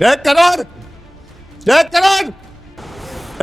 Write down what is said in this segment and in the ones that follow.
एक करोड एक करोड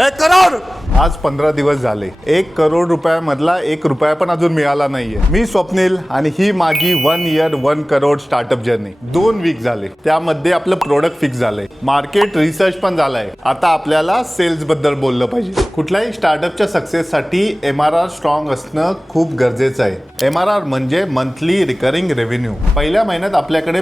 एक करोड आज पंधरा दिवस झाले. एक करोड रुपयामधला एक रुपया पण अजून मिळाला नाहीये. मी स्वप्नील आणि ही माझी one year one crore startup journey दोन वीक झाले. त्यामध्ये आपलं प्रोडक्ट फिक्स झालंय. मार्केट रिसर्च पण झालाय. आता आपल्याला सेल्सबद्दल बोललं पाहिजे. कुठल्याही स्टार्टअपच्या सक्सेससाठी एम आर आर स्ट्रॉंग असणं खूप गरजेचं आहे. एम आर आर म्हणजे मंथली रिकरिंग रेव्हेन्यू पहिल्या महिन्यात आपल्याकडे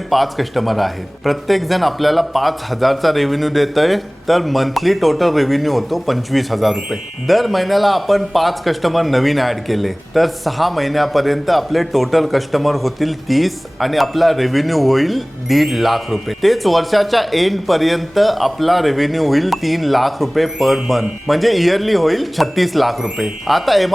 पाच कस्टमर आहेत. प्रत्येक जण आपल्याला पाच हजारचा रेव्हेन्यू देतोय. तर मंथली टोटल रेव्हेन्यू होतो पंचवीस हजार रुपये. दर महिन्याला आपण पाच कस्टमर नवीन ऍड केले. तर सहा महिन्यापर्यंत आपले टोटल कस्टमर होतील तीस आणि आपला रेव्हेन्यू होईल दीड लाख रुपये. तेच वर्षाच्या एंड पर्यंत आपला रेव्हेन्यू होईल तीन लाख रुपये पर मंथ म्हणजे इयरली होईल छत्तीस लाख रुपये. आता एम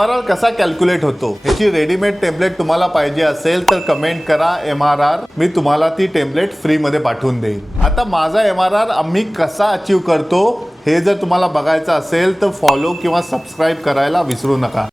आर आर कसा कॅल्क्युलेट होतो? ह्याची रेडीमेड टेम्पलेट तुम्हाला पाहिजे असेल तर कमेंट करा एम आर आर मी तुम्हाला ती टेम्पलेट फ्रीमध्ये पाठवून देईल आता माझा एम आर आर आम्ही कसा अचीव करतो? हे जर तुम्हाला बघायचं असेल तर फॉलो किंवा सबस्क्राईब करायला विसरू नका.